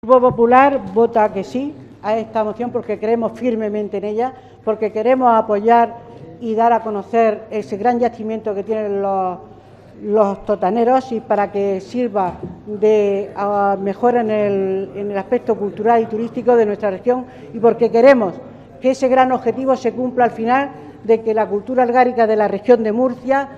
El Grupo Popular vota que sí a esta moción porque creemos firmemente en ella, porque queremos apoyar y dar a conocer ese gran yacimiento que tienen los, totaneros y para que sirva de a, el, en el aspecto cultural y turístico de nuestra región y porque queremos que ese gran objetivo se cumpla al final de que la cultura algárica de la región de Murcia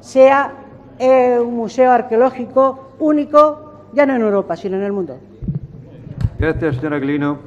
sea eh, un museo arqueológico único, ya no en Europa, sino en el mundo. Gracias, señora Glino.